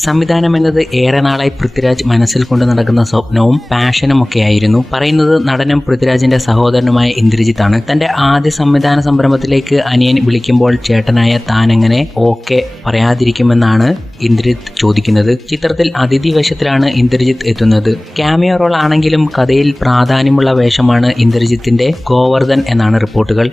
സംവിധാനം എന്നത് ഏറെ നാളായി പൃഥ്വിരാജ് മനസ്സിൽ കൊണ്ട് നടക്കുന്ന സ്വപ്നവും പാഷനും ഒക്കെ ആയിരുന്നു പറയുന്നത് നടനും പൃഥ്വിരാജിന്റെ സഹോദരനുമായ ഇന്ദ്രജിത്ത് ആണ് തന്റെ ആദ്യ സംവിധാന സംരംഭത്തിലേക്ക് അനിയൻ വിളിക്കുമ്പോൾ ചേട്ടനായ താനെങ്ങനെ ഓക്കെ പറയാതിരിക്കുമെന്നാണ് ഇന്ദ്രജിത്ത് ചോദിക്കുന്നത്. ചിത്രത്തിൽ അതിഥി വേഷത്തിലാണ് ഇന്ദ്രജിത്ത് എത്തുന്നത്. ക്യാമിയോ റോൾ ആണെങ്കിലും കഥയിൽ പ്രാധാന്യമുള്ള വേഷമാണ് ഇന്ദ്രജിത്തിന്റെ ഗോവർദ്ധൻ എന്നാണ് റിപ്പോർട്ടുകൾ.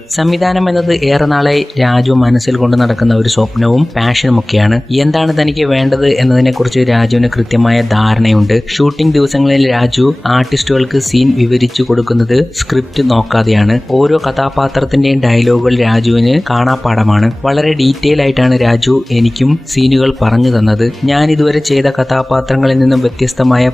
സംവിധാനം എന്നത് ഏറെ നാളായി രാജു മനസ്സിൽ കൊണ്ട് നടക്കുന്ന ഒരു സ്വപ്നവും പാഷനും ഒക്കെയാണ് എന്താണ് തനിക്ക് വേണ്ടത് എന്നതിനെക്കുറിച്ച് രാജുവിന് കൃത്യമായ ധാരണയുണ്ട്. ഷൂട്ടിംഗ് ദിവസങ്ങളിൽ രാജു ആർട്ടിസ്റ്റുകൾക്ക് സീൻ വിവരിച്ചു കൊടുക്കുന്നത് സ്ക്രിപ്റ്റ് നോക്കാതെയാണ്. ഓരോ കഥാപാത്രത്തിന്റെയും ഡയലോഗുകൾ രാജുവിന് കാണാപ്പാടമാണ് വളരെ ഡീറ്റെയിൽ ആയിട്ടാണ് രാജു എനിക്കും സീനുകൾ പറഞ്ഞു തന്നത്. ഞാൻ ഇതുവരെ ചെയ്ത കഥാപാത്രങ്ങളിൽ നിന്നും വ്യത്യസ്തമായ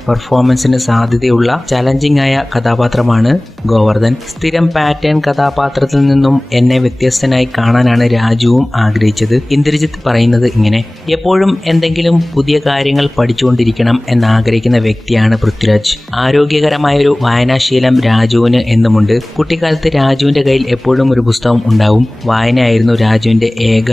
പെർഫോമൻസിന് സാധ്യതയുള്ള ചലഞ്ചിങ് ആയ കഥാപാത്രമാണ് ഗോവർദ്ധൻ. സ്ഥിരം പാറ്റേൺ കഥാപാത്രത്തിൽ നിന്നും എന്നെ വ്യത്യസ്തനായി കാണാനാണ് രാജുവും ആഗ്രഹിച്ചത്. ഇന്ദ്രജിത്ത് പറയുന്നത് ഇങ്ങനെ എപ്പോഴും എന്തെങ്കിലും പുതിയ കാര്യങ്ങൾ പഠിച്ചുകൊണ്ടിരിക്കണം എന്നാഗ്രഹിക്കുന്ന വ്യക്തിയാണ് പൃഥ്വിരാജ്. ആരോഗ്യകരമായ ഒരു വായനാശീലം രാജുവിന് എന്നുമുണ്ട്. കുട്ടിക്കാലത്ത് രാജുവിന്റെ കയ്യിൽ എപ്പോഴും ഒരു പുസ്തകം ഉണ്ടാവും. വായനയായിരുന്നു രാജുവിന്റെ ഏക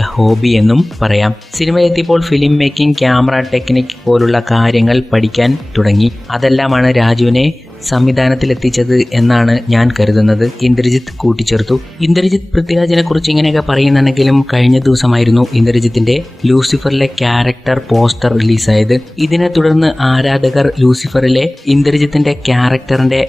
ഹോബി എന്നും പറയാം. സിനിമയിലെത്തിയപ്പോൾ ഫിലിം മേക്കിംഗ് ക്യാമറ ടെക്നിക് പോലുള്ള കാര്യങ്ങൾ പഠിക്കാൻ തുടങ്ങി. അതെല്ലാമാണ് രാജുവിനെ സംവിധാനത്തിൽ എത്തിച്ചത് എന്നാണ് ഞാൻ കരുതുന്നത്. ഇന്ദ്രജിത്ത് കൂട്ടിച്ചേർത്തു. ഇന്ദ്രജിത്ത് പൃഥ്വിരാജിനെ കുറിച്ച് ഇങ്ങനെയൊക്കെ പറയുന്നുണ്ടെങ്കിലും കഴിഞ്ഞ ദിവസമായിരുന്നു ഇന്ദ്രജിത്തിന്റെ ലൂസിഫറിലെ ക്യാരക്ടർ പോസ്റ്റർ റിലീസായത്. ഇതിനെ തുടർന്ന് ആരാധകർ ലൂസിഫറിലെ ഇന്ദ്രജിത്തിന്റെ ക്യാരക്ടറിന്റെ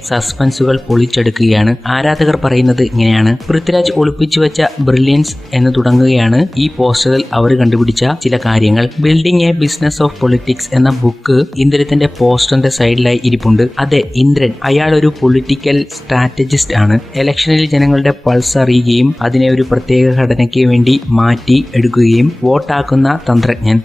സസ്പെൻസുകൾ പൊളിച്ചെടുക്കുകയാണ്. ആരാധകർ പറയുന്നത് ഇങ്ങനെയാണ്. പൃഥ്വിരാജ് ഒളിപ്പിച്ചു വെച്ച ബ്രില്യൻസ് എന്ന് തുടങ്ങുകയാണ് ഈ പോസ്റ്ററിൽ അവർ കണ്ടുപിടിച്ച ചില കാര്യങ്ങൾ. Building a business of politics എന്ന ബുക്ക് ഇന്ദ്രജിത്തിന്റെ പോസ്റ്ററിന്റെ സൈഡിലായി ഇരിപ്പുണ്ട്. അതെ ഇന്ദ്രൻ അയാൾ ഒരു പൊളിറ്റിക്കൽ സ്ട്രാറ്റജിസ്റ്റ് ആണ്. ഇലക്ഷനിൽ ജനങ്ങളുടെ പൾസ് അറിയുകയും അതിനെ ഒരു പ്രത്യേക ഘടനയ്ക്ക് വേണ്ടി മാറ്റി എടുക്കുകയും വോട്ടാക്കുന്ന തന്ത്രജ്ഞൻ.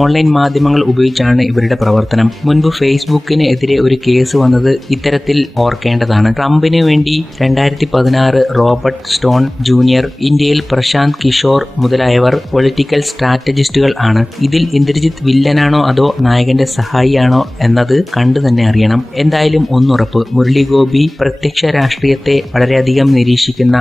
ഓൺലൈൻ മാധ്യമങ്ങൾ ഉപയോഗിച്ചാണ് ഇവരുടെ പ്രവർത്തനം. മുൻപ് ഫേസ്ബുക്കിന് എതിരെ ഒരു കേസ് വന്നത് ഇത്തരത്തിൽ ഓർക്കേണ്ടതാണ്. ട്രംപിന് വേണ്ടി രണ്ടായിരത്തി പതിനാറ് റോബർട്ട് സ്റ്റോൺ ജൂനിയർ ഇന്ത്യയിൽ പ്രശാന്ത് കിഷോർ മുതലായവർ പൊളിറ്റിക്കൽ സ്ട്രാറ്റജിസ്റ്റുകൾ ആണ്. ഇതിൽ ഇന്ദ്രജിത്ത് വില്ലനാണോ അതോ നായകന്റെ സഹായിയാണോ എന്നത് കണ്ടു തന്നെ അറിയണം. എന്തായാലും ഒന്നുറപ്പ്. മുരളി ഗോപി പ്രത്യക്ഷ രാഷ്ട്രീയത്തെ വളരെയധികം നിരീക്ഷിക്കുന്ന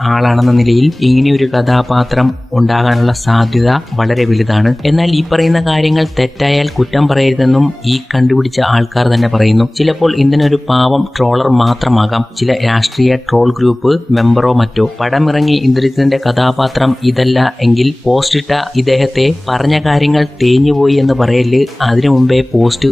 ആളാണെന്ന നിലയിൽ ഇങ്ങനെയൊരു കഥാപാത്രം ഉണ്ടാകാനുള്ള സാധ്യത വളരെ വലുതാണ്. എന്നാൽ ഈ പറയുന്ന കാര്യങ്ങൾ തെറ്റായാൽ കുറ്റം പറയരുതെന്നും ഈ കണ്ടുപിടിച്ച ആൾക്കാർ തന്നെ പറയുന്നു. ചിലപ്പോൾ ഇതിനൊരു പാവം ട്രോളർ മാത്രമാകാം. ചില രാഷ്ട്രീയ ട്രോൾ ഗ്രൂപ്പ് മെമ്പറോ മറ്റോ. പടമിറങ്ങി ഇന്ദ്രജിത്തിന്റെ കഥാപാത്രം ഇതല്ല എങ്കിൽ പോസ്റ്റ് ഇട്ട ഇദ്ദേഹത്തെ പറഞ്ഞ കാര്യങ്ങൾ തേഞ്ഞുപോയി എന്ന് പറയൽ അതിനു മുമ്പേ പോസ്റ്റ്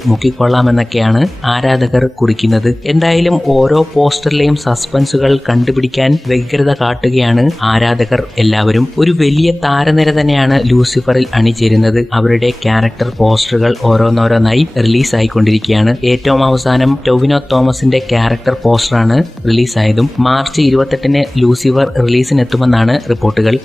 മുക്കിക്കൊള്ളാമെന്നൊക്കെയാണ് ആരാധകർ കുറിക്കുന്നത്. എന്തായാലും ഓരോ പോസ്റ്ററിലെയും സസ്പെൻസുകൾ കണ്ടുപിടിക്കാൻ വ്യഗ്രത കാട്ടുകയാണ് ആരാധകർ എല്ലാവരും. ഒരു വലിയ താരനിര തന്നെയാണ് ലൂസിഫറിൽ അണിചേരുന്നത്. അവരുടെ ക്യാരക്ടർ പോസ്റ്ററുകൾ ഓരോന്നോരോന്നായി റിലീസ് ആയിക്കൊണ്ടിരിക്കുകയാണ് ഏറ്റവും അവസാനം ടൊവിനോ തോമസിന്റെ ക്യാരക്ടർ പോസ്റ്ററാണ് റിലീസായതും. മാർച്ച് ഇരുപത്തെട്ടിന് ലൂസിഫർ റിലീസിനെത്തുമെന്നാണ് റിപ്പോർട്ടുകൾ.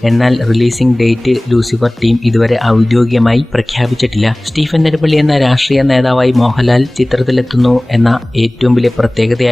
എന്നാൽ റിലീസിംഗ് ഡേറ്റ് ലൂസിഫർ ടീം ഇതുവരെ ഔദ്യോഗികമായി പ്രഖ്യാപിച്ചിട്ടില്ല. സ്റ്റീഫൻ നെടുപ്പള്ളി എന്ന രാഷ്ട്രീയ നേതാവായി മോഹൻലാൽ ചിത്രത്തിലെത്തുന്നു എന്ന ഏറ്റവും വലിയ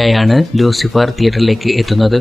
പ്രത്യേകതയായാണ് ലൂസിഫർ തിയേറ്ററിലേക്ക് എത്തുന്നത്.